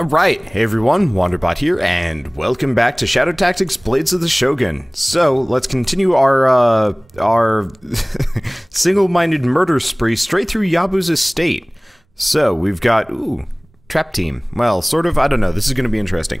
Alright, hey everyone, Wanderbot here, and welcome back to Shadow Tactics Blades of the Shogun. So, let's continue our, uh, our single-minded murder spree straight through Yabu's estate. So, we've got, ooh, trap team. Well, sort of, I don't know, this is gonna be interesting.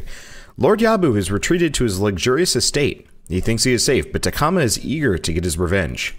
Lord Yabu has retreated to his luxurious estate. He thinks he is safe, but Takuma is eager to get his revenge.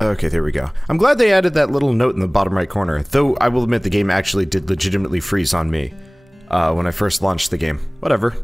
Okay, there we go. I'm glad they added that little note in the bottom right corner, though I will admit the game actually did legitimately freeze on me uh, when I first launched the game. Whatever.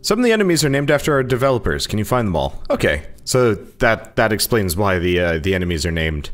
Some of the enemies are named after our developers. Can you find them all? Okay, so that that explains why the uh, the enemies are named.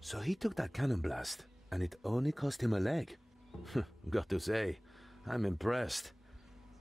So he took that cannon blast, and it only cost him a leg. Got to say, I'm impressed.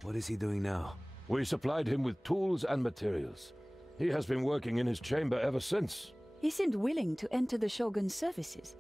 What is he doing now? We supplied him with tools and materials. He has been working in his chamber ever since. He seemed willing to enter the Shogun's services.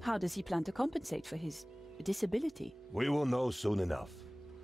How does he plan to compensate for his disability? We will know soon enough.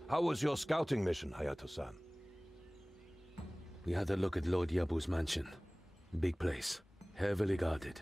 How was your scouting mission, Hayato-san? We had a look at Lord Yabu's mansion. Big place, heavily guarded.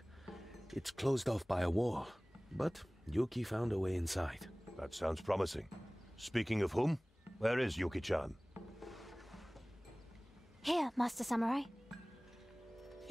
It's closed off by a wall, but Yuki found a way inside. That sounds promising. Speaking of whom, where is Yuki-chan? Here, Master Samurai.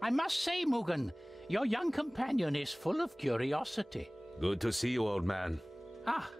I must say, Mugen, your young companion is full of curiosity. Good to see you, old man. Ah,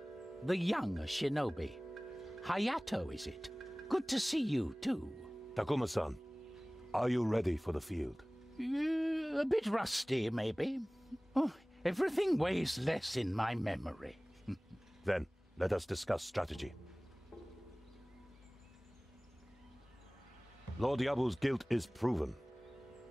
the young shinobi. Hayato, is it? Good to see you, too. Takuma-san, are you ready for the field? Uh, a bit rusty, maybe. Oh, everything weighs less in my memory. then, let us discuss strategy. Lord Yabu's guilt is proven.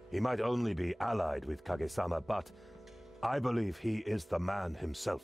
He might only be allied with Kage-sama, but I believe he is the man himself.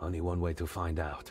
Only one way to find out.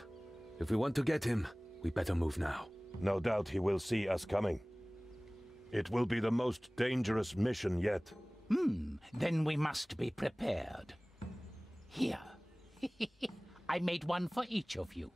If we want to get him, we better move now. No doubt he will see us coming. It will be the most dangerous mission yet. Hmm, then we must be prepared. Here. I made one for each of you.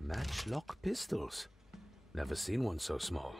Matchlock pistols. Never seen one so small.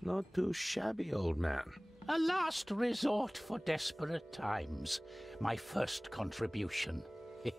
Not too shabby, old man. A last resort for desperate times. My first contribution.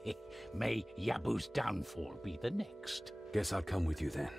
May Yabu's downfall be the next. Guess I'll come with you then.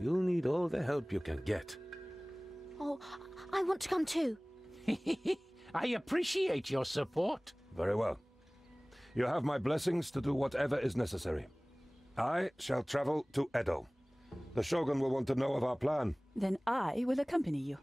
You'll need all the help you can get. Oh, I want to come too. I appreciate your support. Very well. You have my blessings to do whatever is necessary. I shall travel to Edo. The Shogun will want to know of our plan. Then I will accompany you.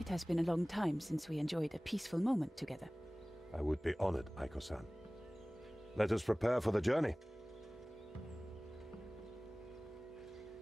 It has been a long time since we enjoyed a peaceful moment together. I would be honored, Aiko-san. Let us prepare for the journey.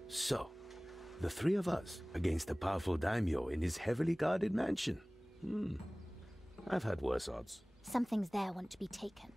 So, the three of us against a powerful daimyo in his heavily guarded mansion. Hmm. I've had worse odds. Some things there want to be taken.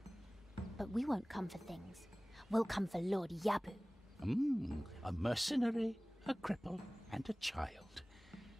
But we won't come for things. We'll come for Lord Yabu. Hmm, a mercenary, a cripple, and a child.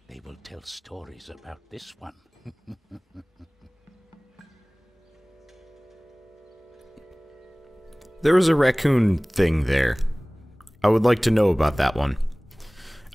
They will tell stories about this one. There was a raccoon thing there. I would like to know about that one.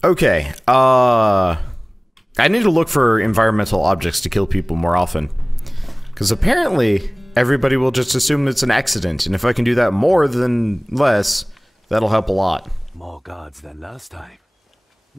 Okay, uh... I need to look for environmental objects to kill people more often. Because apparently, everybody will just assume it's an accident, and if I can do that more than less, that'll help a lot. More guards than last time.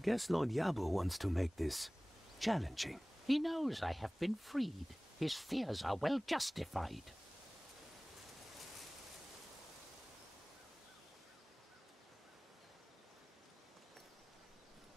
Guess Lord Yabu wants to make this challenging. He knows I have been freed. His fears are well justified.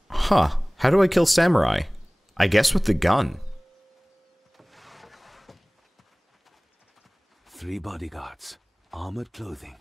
Huh. How do I kill samurai? I guess with the gun. Three bodyguards, armored clothing,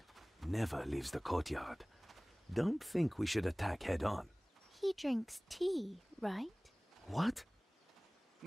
never leaves the courtyard. Don't think we should attack head on. He drinks tea, right? What?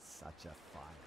Such a fire.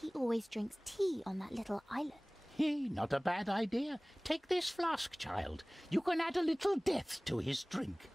He always drinks tea on that little island. He, not a bad idea. Take this flask, child. You can add a little death to his drink.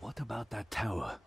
What about that tower?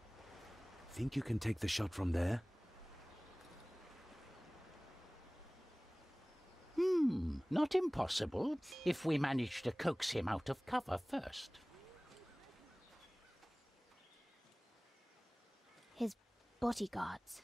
Think you can take the shot from there? Hmm, not impossible if we manage to coax him out of cover first. His bodyguards.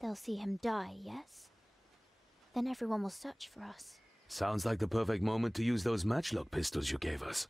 They'll see him die, yes? Then everyone will search for us. Sounds like the perfect moment to use those matchlock pistols you gave us.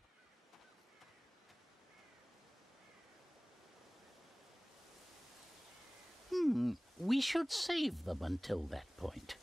Hmm, we should save them until that point.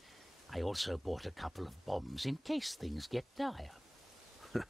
I also bought a couple of bombs in case things get dire.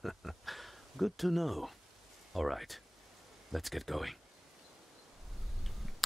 Good to know. All right, let's get going.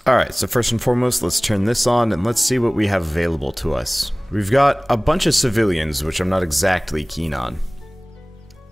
Alright, so first and foremost, let's turn this on and let's see what we have available to us. We've got a bunch of civilians, which I'm not exactly keen on.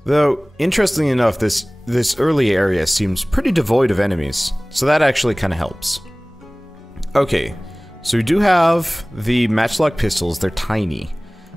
Though, interestingly enough, this, this early area seems pretty devoid of enemies, so that actually kind of helps. Okay, so we do have the matchlock pistols, they're tiny.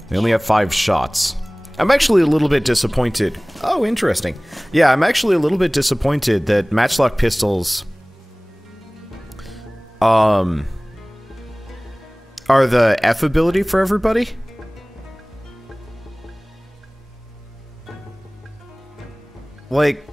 They only have five shots. I'm actually a little bit disappointed. Oh, interesting. Yeah, I'm actually a little bit disappointed that matchlock pistols um are the F ability for everybody? Like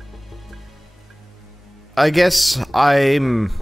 I guess I'm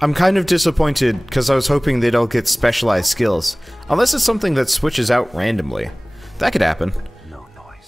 I'm kind of disappointed because I was hoping they'd all get specialized skills. Unless it's something that switches out randomly. That could happen.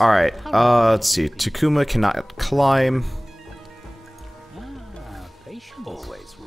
Alright, uh, let's see. Takuma cannot climb.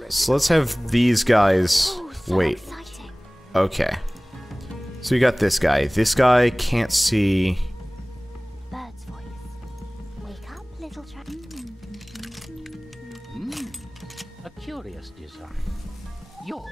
So let's have these guys wait. Okay. So you got this guy. This guy can't see. Yours.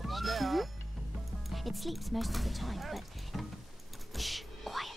It sleeps most of the time, but. Shh, quiet.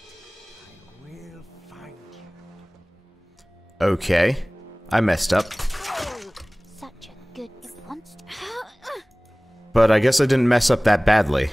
Okay. I messed up. Such a good. It wants to. But I guess I didn't mess up that badly.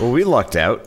Well, we lucked out.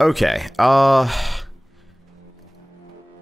Okay, uh...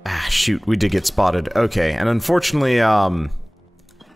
Ah, shoot, we did get spotted. Okay, and unfortunately, um...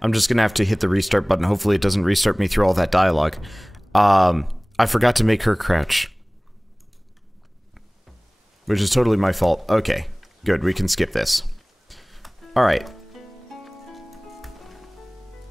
I'm just gonna have to hit the restart button. Hopefully it doesn't restart me through all that dialogue. Um, I forgot to make her crouch. Which is totally my fault. Okay, good, we can skip this. Alright.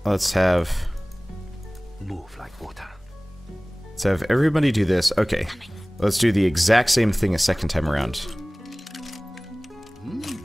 Let's have... Move like water. Let's have everybody do this. Okay. Let's do the exact same thing a second time around. A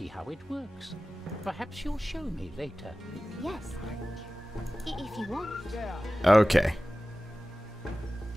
see how it works. Perhaps you'll show me later. Yes. I- if you want. Okay.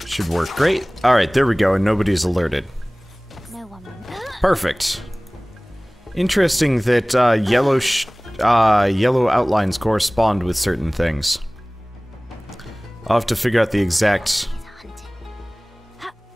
Should work great. Alright, there we go, and nobody's alerted. No one. Perfect. Interesting that uh, yellow sh uh, yellow outlines correspond with certain things. I'll have to figure out the exact... He's hunting.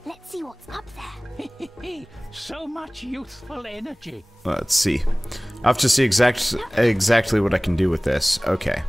Let's see what's up there. so much youthful energy. Let's see. I have to see exact exactly what I can do with this. Okay.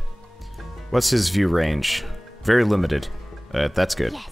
What's his view range? Very limited. Uh, that's good. Yes.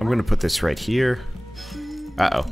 I'm gonna put this right here. Uh-oh.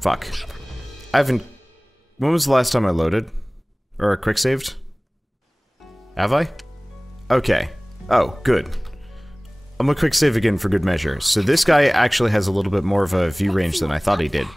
Fuck. I haven't... When was the last time I loaded? Or quick saved? Have I? Okay. Oh, good. I'm gonna quick save again for good measure. So this guy actually has a little bit more of a view range than I thought he did.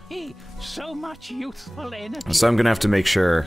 so much youthful energy. So I'm gonna have to make sure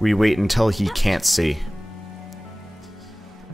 we wait until he can't see.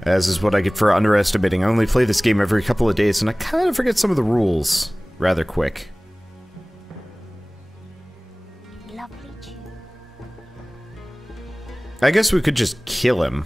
As is what I get for underestimating. I only play this game every couple of days and I kind of forget some of the rules rather quick. Lovely. I guess we could just kill him.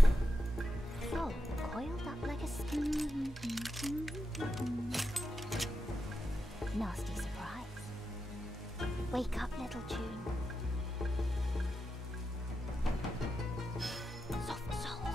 Wake up, little tune. Soft souls.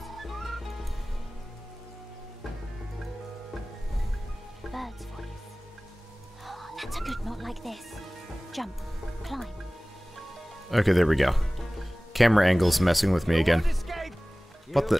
Bird's voice. That's a good not like this. Jump. Climb. Okay, there we go. Camera angle's messing with me again. What the?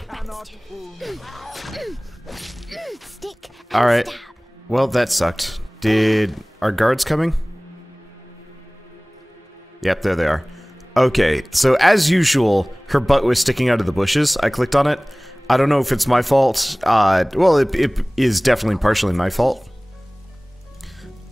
Stick Alright. Well, that sucked. Did... Are guards coming? Yep, there they are. Okay, so as usual, her butt was sticking out of the bushes. I clicked on it. I don't know if it's my fault. Uh, well, it, it is definitely partially my fault.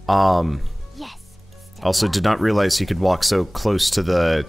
Um, Yes. Also did not realize he could walk so close to the,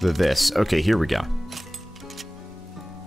the this. Okay, here we go.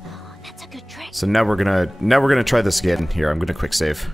Oh, that's a good trick. So now we're gonna now we're gonna try this again. Here, I'm gonna quick save.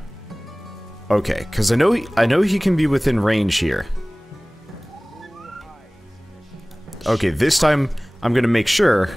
Okay, because I know he, I know he can be within range here. Okay, this time I'm gonna make sure.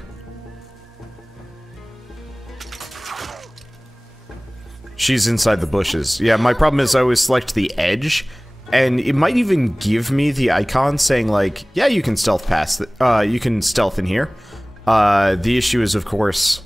She's inside the bushes. Yeah, my problem is I always select the edge, and it might even give me the icon saying like, yeah, you can stealth past, th- uh, you can stealth in here. Uh, the issue is, of course,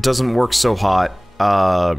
doesn't work so hot uh,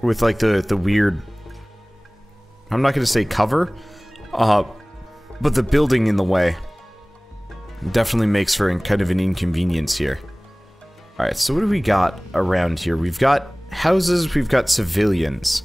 with like the the weird I'm not to say cover uh, but the building in the way definitely makes for kind of an inconvenience here alright so what do we got around here we've got houses we've got civilians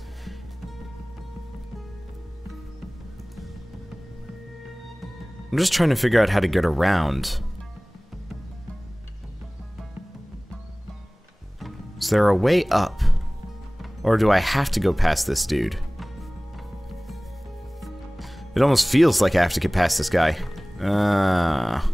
I'm just trying to figure out how to get around Is there a way up? Or do I have to go past this dude? It almost feels like I have to get past this guy. Ah.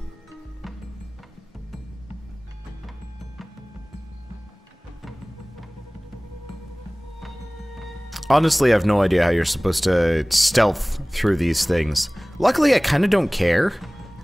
Honestly, I have no idea how you're supposed to stealth through these things. Luckily, I kind of don't care.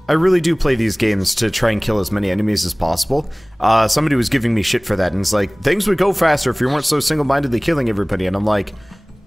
I really do play these games to try and kill as many enemies as possible. Uh, somebody was giving me shit for that, and it's like, things would go faster if you weren't so single-mindedly killing everybody, and I'm like,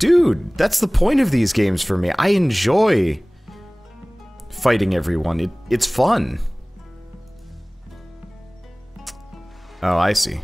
dude, that's the point of these games for me. I enjoy fighting everyone. It, it's fun. Oh, I see.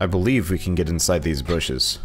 I believe we can get inside these bushes.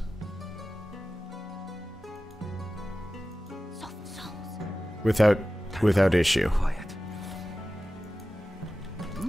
Without, without issue.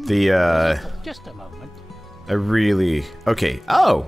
The, uh... Just a moment. I really... Okay. Oh!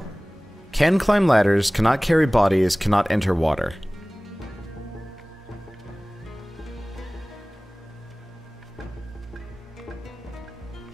Can climb ladders, cannot carry bodies, cannot enter water.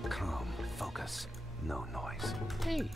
Calm. Focus. No noise. Hey,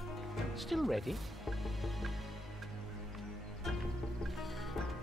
still ready?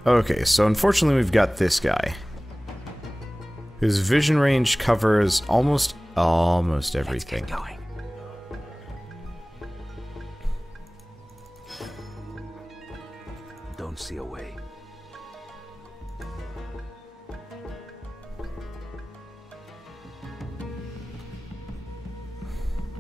Okay, so unfortunately we've got this guy. Whose vision range covers almost, almost everything. Get going.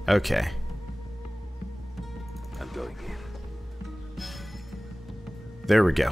Okay. I'm going in. There we go.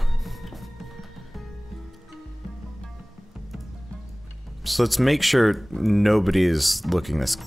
So let's make sure nobody is looking this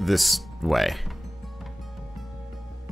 this way.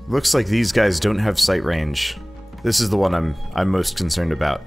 Looks like these guys don't have sight range. This is the one I'm I'm most concerned about.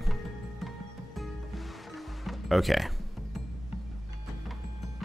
Okay.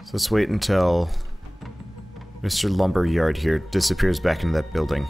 So let's wait until Mr. Lumberyard here disappears back into that building.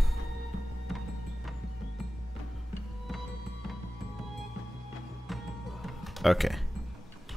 Okay.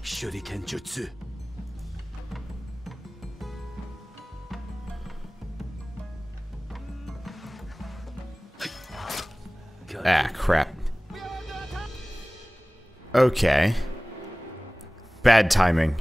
Shuriken Jutsu. Ah, crap. Okay. Bad timing.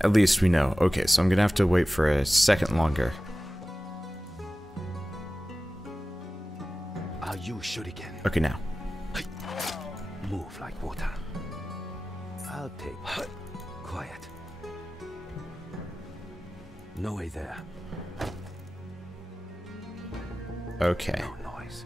At least we know. Okay, so I'm gonna have to wait for a second longer. Are you Shuriken? Okay, now. Move like water. I'll take. Quiet. No way there. Okay. No noise.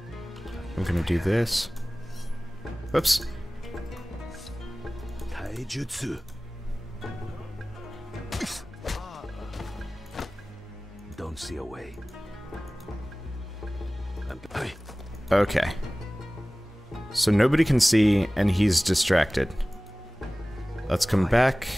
I'm gonna do this. Oops. Taijutsu. See a way. Okay. So nobody can see, and he's distracted. Let's come back.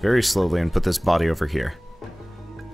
very slowly and put this body over here.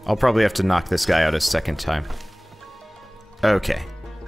I'll probably have to knock this guy out a second time. Okay.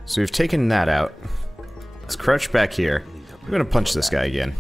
So we've taken that out. Let's crouch back here. I'm gonna punch this guy again.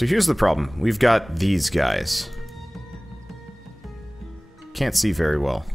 So here's the problem. We've got these guys. Can't see very well.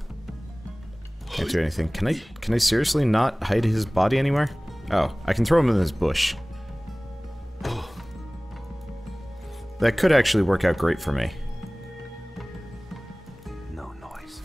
Can't do anything. Can I can I seriously not hide his body anywhere? Oh, I can throw him in this bush. That could actually work out great for me. No noise.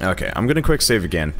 Okay, I'm gonna quick save again.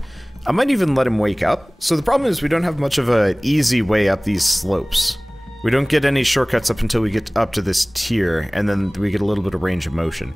I might even let him wake up. So the problem is we don't have much of an easy way up these slopes. We don't get any shortcuts up until we get up to this tier, and then we get a little bit of range of motion.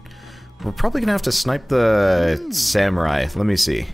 We're probably gonna have to snipe the samurai. Let me see.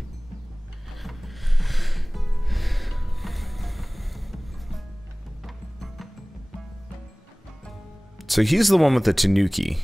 So he's the one with the tanuki.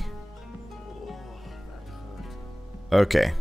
Okay.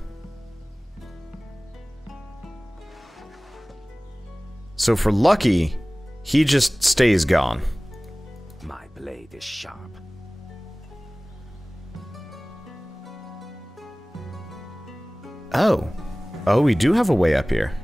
So for Lucky, he just stays gone. Blade is sharp. Oh. Oh, we do have a way up here.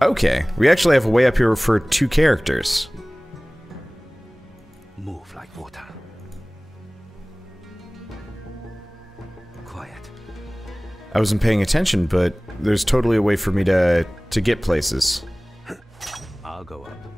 Okay, we actually have a way up here for two characters. Move like water. Quiet. I wasn't paying attention, but there's totally a way for me to to get places. I'll go up.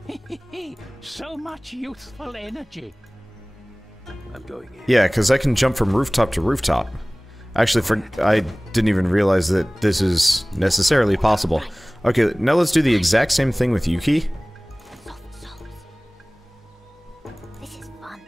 So much youthful energy. I'm going in. Yeah, because I can jump from rooftop to rooftop. Actually, for I didn't even realize that this is necessarily possible. Okay, now let's do the exact same thing with Yuki. This is fun.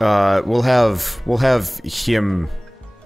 Uh, we'll have we'll have him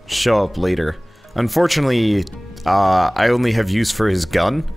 show up later. Unfortunately, uh, I only have use for his gun.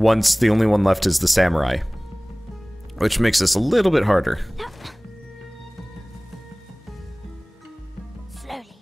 Once the only one left is the samurai, which makes this a little bit harder. Slowly.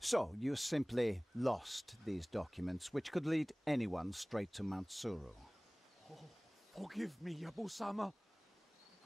So, you simply lost these documents, which could lead anyone straight to Mount Suru. Oh, forgive me, Yabu-sama.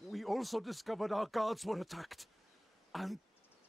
We also discovered our guards were attacked. And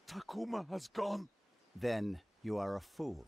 Takuma has gone. Then you are a fool.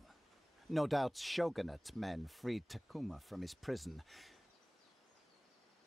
No doubt Shogunate men freed Takuma from his prison.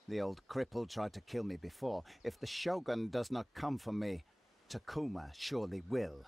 The old cripple tried to kill me before. If the Shogun does not come for me, Takuma surely will.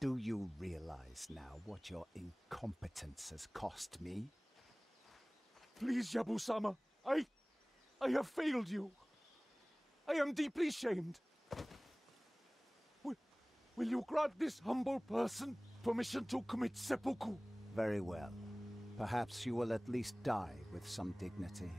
Do you realize now what your incompetence has cost me? Please, Yabu-sama. I... I have failed you. I am deeply shamed. Will, will you grant this humble person permission to commit seppuku? Very well. Perhaps you will at least die with some dignity.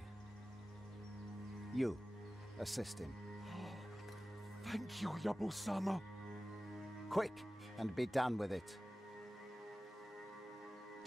You, assist him. Thank you, Yabu-sama. Quick, and be done with it.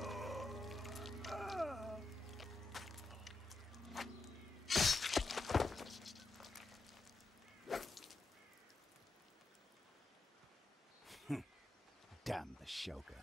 Shogun.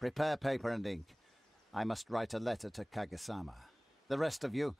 Prepare paper and ink. I must write a letter to Kagesama. The rest of you,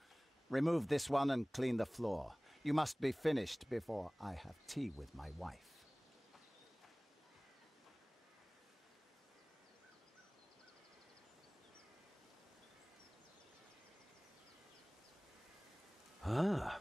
remove this one and clean the floor. You must be finished before I have tea with my wife. Ah.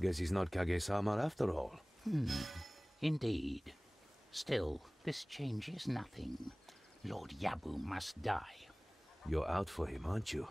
Guess he's not Kage-sama after all. Indeed. Still, this changes nothing. Lord Yabu must die. You're out for him, aren't you?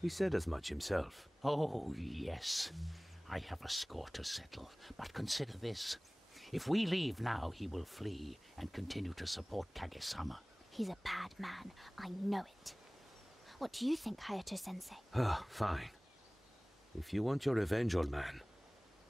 He said as much himself. Oh, yes. I have a score to settle. But consider this. If we leave now, he will flee and continue to support Kage-sama. He's a bad man. I know it. What do you think, Hayato-sensei? Ah, fine. If you want your revenge, old man,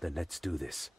then let's do this.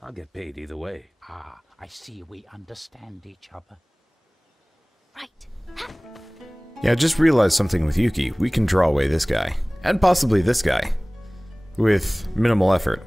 I'll get paid either way. Ah, I see we understand each other. Right. Yeah, I just realized something with Yuki. We can draw away this guy. And possibly this guy. With minimal effort.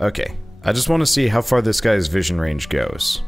Okay. I just want to see how far this guy's vision range goes.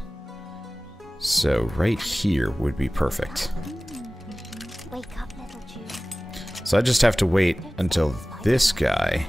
So right here would be perfect. Wake up, little So I just have to wait until this guy...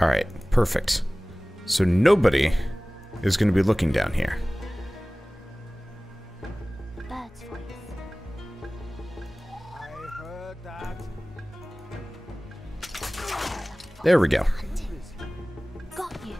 Alright, perfect. So nobody is going to be looking down here. Bird's voice. I heard that. There we go. Got you.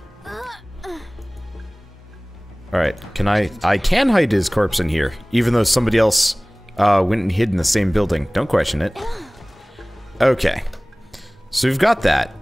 Alright, can I... I can hide his corpse in here, even though somebody else uh, went and hid in the same building. Don't question it. Okay. So we've got that.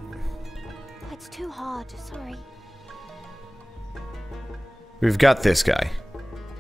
We've got this guy.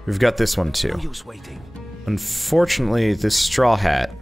We've got this one too. No use waiting. Unfortunately, this straw hat...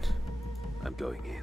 I'm going in.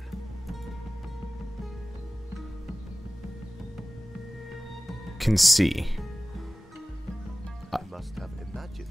can see. I must have imagined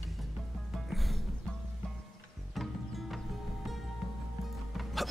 it.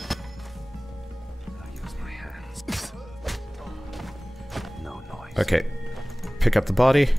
I use my hands. No noise. Okay. Pick up the body.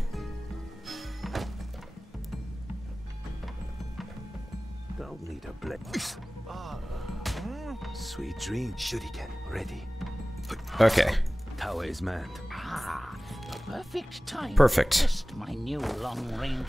Tower is manned. Ah, the perfect time. Perfect. To test my new long-range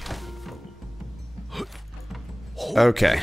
rifle. Okay.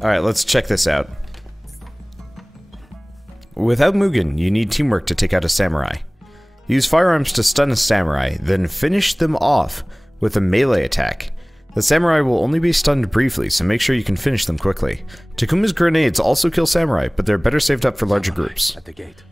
Alright, let's check this out. Without Mugen, you need teamwork to take out a samurai. Use firearms to stun a samurai, then finish them off with a melee attack. The samurai will only be stunned briefly, so make sure you can finish them quickly. Takuma's grenades also kill samurai, but they're better saved up for larger groups. At the gate.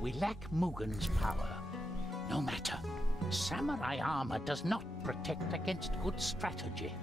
We lack Mugen's power. No matter. Samurai armor does not protect against good strategy.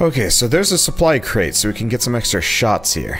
Okay, so there's a supply crate, so we can get some extra shots here.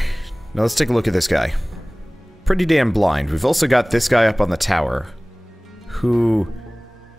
Now let's take a look at this guy. Pretty damn blind. We've also got this guy up on the tower, who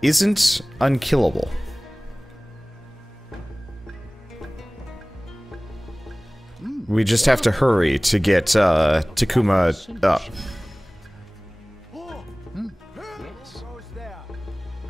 isn't unkillable. We just have to hurry to get uh, Takuma up. Yes.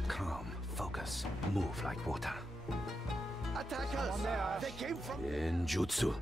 Calm, focus, move like water. Attackers! They came from In jutsu.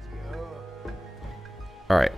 Alright,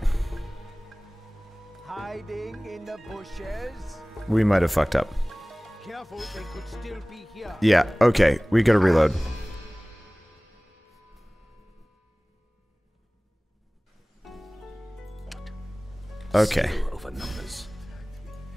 hiding in the bushes. we might have fucked up. Careful, they could still be here. Yeah, okay, we gotta reload. Okay. Over numbers.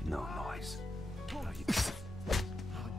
No noise. How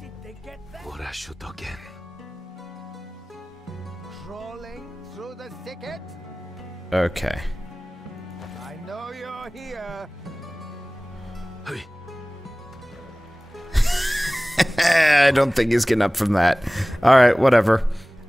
did they get there? Urashutoken. Crawling through the thicket? Okay. I know you're here. Hey, I don't think he's getting up from that. Alright, whatever.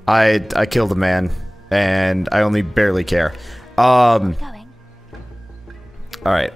I I killed a man, and I only barely care. Um, Going. Alright.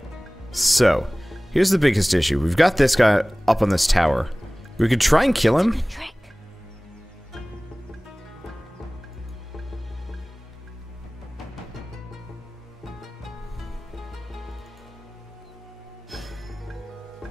So, here's the biggest issue. We've got this guy up on this tower. We could try and kill him.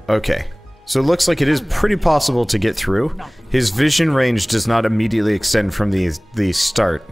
Okay. So it looks like it is pretty possible to get through. His vision range does not immediately extend from the, the start.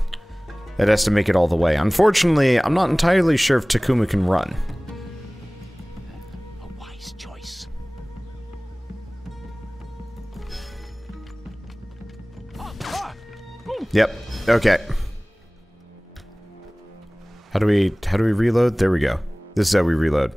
It has to make it all the way. Unfortunately, I'm not entirely sure if Takuma can run. Yep. Okay. How do we how do we reload? There we go. This is how we reload.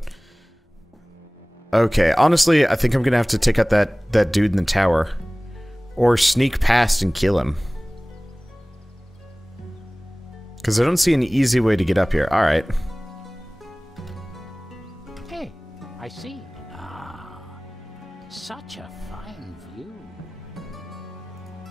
Okay, honestly, I think I'm gonna have to take out that that dude in the tower, or sneak past and kill him. Because I don't see an easy way to get up here. All right. Hey, I see. Ah, such a.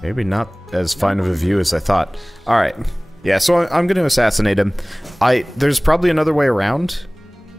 Maybe not as fine of a view as I thought. Alright. Yeah, so I, am gonna assassinate him. I- there's probably another way around.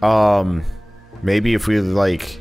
Um, maybe if we, like...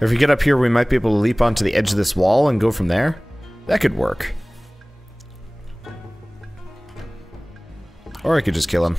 If we get up here, we might be able to leap onto the edge of this wall and go from there. That could work. Or I could just kill him.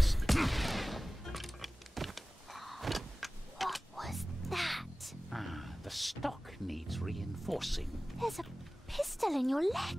What was that? Ah, the stock needs reinforcing. There's a pistol in your leg.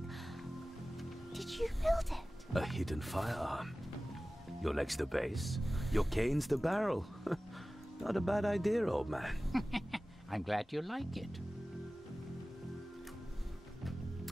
A hidden firearm. Your leg's the base, your cane's the barrel. Not a bad idea, old man. I'm glad you like it.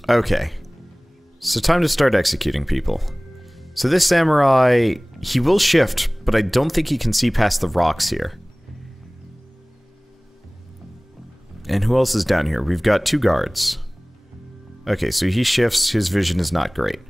Okay. So time to start executing people. So this samurai, he will shift, but I don't think he can see past the rocks here. And who else is down here? We've got two guards. Okay, so he shifts, his vision is not great.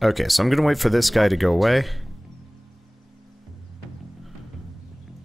Okay, so I'm gonna wait for this guy to go away.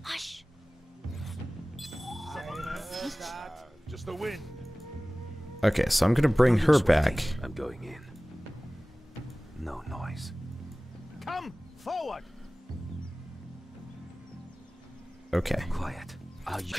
Hush! Just the wind. Okay, so I'm gonna bring her back. I'm going in. No noise. Come forward. Okay. Quiet. Are you...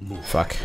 Move. Fuck.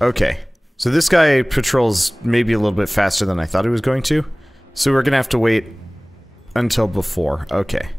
Okay. So this guy patrols maybe a little bit faster than I thought he was going to. So we're gonna have to wait until before. Okay.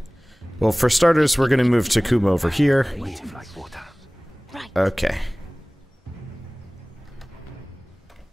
Well, for starters, we're gonna move Takuma over here. Okay.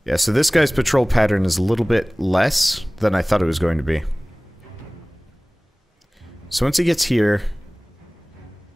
Yeah, so this guy's patrol pattern is a little bit less than I thought it was going to be. So once he gets here,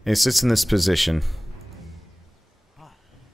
he sits in this position.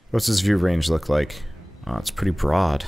What's his view range look like? Oh, it's pretty broad.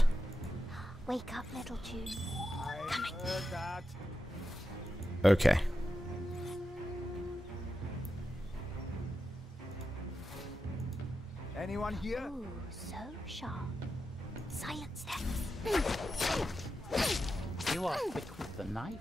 Wake up, little June. I heard that. Okay. Anyone here? Ooh, so sharp. Silence them. You are quick with the knife.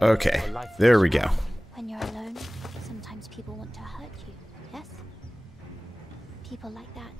Okay. There we go. When you're alone, sometimes people want to hurt you, yes? People like that.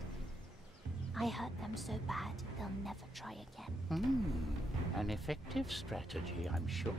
I hurt them so bad, they'll never try again. Hmm. An effective strategy, I'm sure.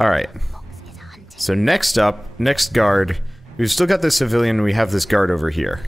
Alright. Fox is hunting. So next up, next guard. We've still got this civilian, we have this guard over here.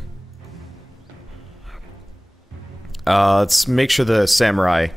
Uh, let's make sure the samurai...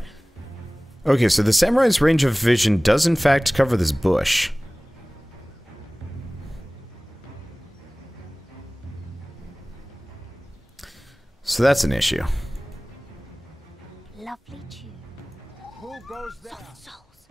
Okay, so the samurai's range of vision does in fact cover this bush. So that's an issue. Lovely tune. Who goes there? Souls.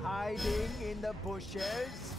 Hiding in the bushes?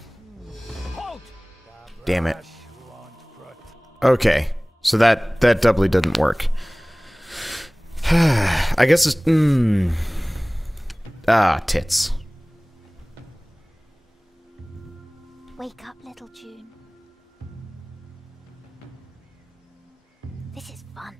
Halt! Damn it. Okay, so that that doubly doesn't work. I guess it's mm, ah tits. Wake up, fun.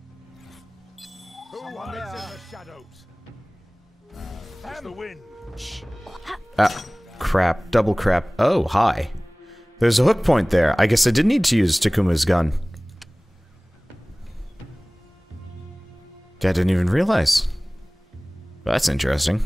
Who hides in the shadows? Just the wind. Ah, crap, double crap. Oh, hi. There's a hook point there. I guess I did need to use Takuma's gun. I didn't even realize. That's interesting.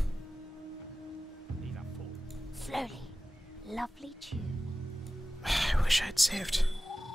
Slowly. Lovely tune. I wish I'd saved.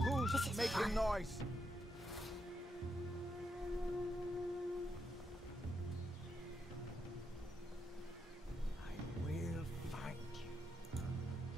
Who's This is making fun. noise?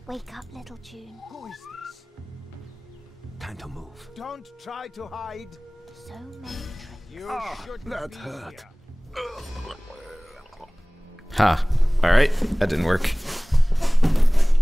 Wake up, little June. Who is this? Time to move. Don't try to hide. So many tricks. You ah, should that be hurt. here. Ha. Alright, that didn't work.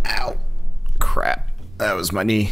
Ow. Crap. That was my knee.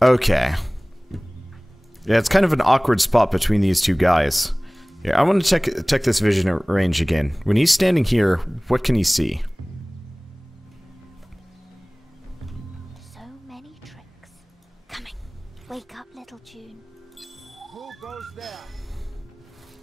Okay. Yeah, it's kind of an awkward spot between these two guys. Yeah, I want to check check this vision range again. When he's standing here, what can he see?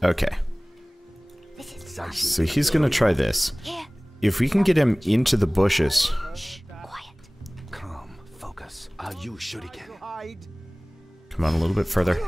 Okay. This is fun. So he's gonna try this. If we can get him into the bushes. Shh. Quiet. Calm. Focus. Are you To shuriken? hide. Come on a little bit further.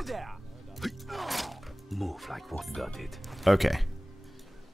Move like what got it. Okay.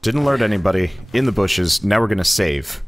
Didn't alert anybody. In the bushes. Now we're gonna save.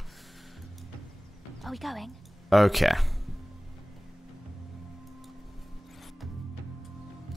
Are we going? Okay.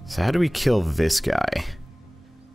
So how do we kill this guy?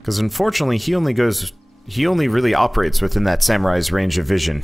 Because unfortunately, he only goes... He only really operates within that samurai's range of vision.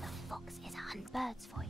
The fox is a birds voice.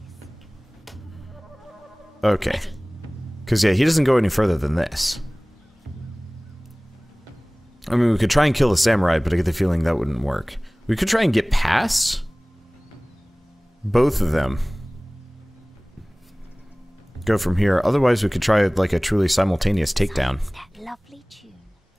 Okay. Because, yeah, he doesn't go any further than this. I mean, we could try and kill the samurai, but I get the feeling that wouldn't work. We could try and get past both of them. Go from here. Otherwise, we could try, like, a truly simultaneous takedown. That lovely tune.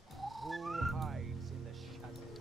Who hides in the?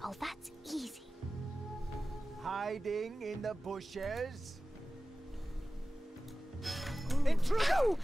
Oh, that's easy. Hiding in the bushes? Intruder!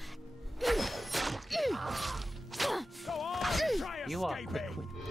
You are quick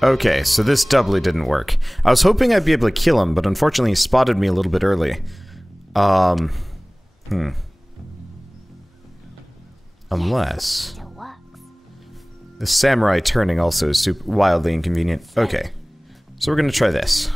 Okay, so this doubly didn't work. I was hoping I'd be able to kill him, but unfortunately he spotted me a little bit early. Um, hmm. Unless... The samurai turning also is super wildly inconvenient. Okay, so we're gonna try this.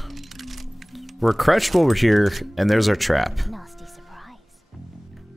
We're crouched while we're here, and there's our trap. Nasty surprise.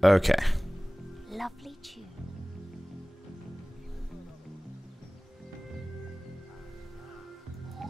Okay. Lovely tune.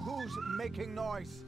Who's making noise?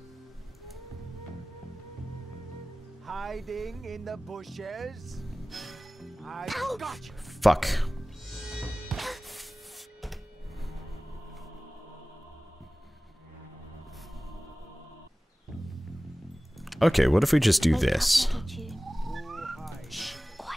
Hiding in the bushes? Fuck. Okay, what if we just do this?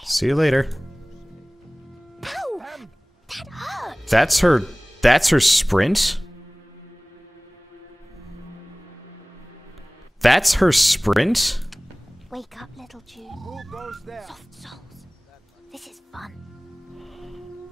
See you later. That's her. That's her sprint. That's her sprint. Wake up, little. Who goes there? Soft souls. This is fun.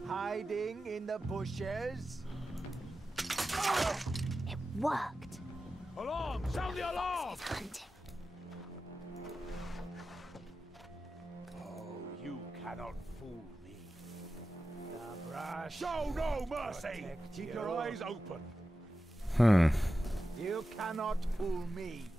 Hiding in the bushes? It worked. Alarm! Sound the alarm! It's hunting. Oh, you cannot fool me. The brush. Show no mercy! Keep your eyes open. Hmm. You cannot fool me.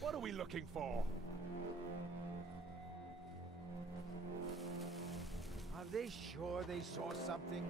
What are we looking for? They sure they saw something?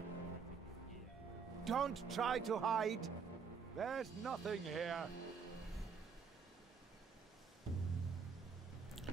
Don't try to hide. There's nothing here.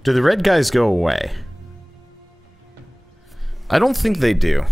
Do the red guys go away? I don't think they do.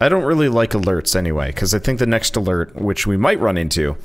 I don't really like alerts anyway, because I think the next alert, which we might run into,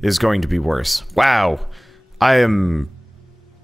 is going to be worse. Wow. I am...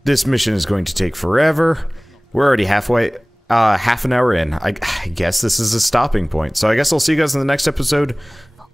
This mission is going to take forever. We're already halfway... Uh, half an hour in. I, I guess this is a stopping point. So I guess I'll see you guys in the next episode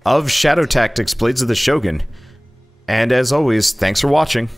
of Shadow Tactics Blades of the Shogun. And as always, thanks for watching.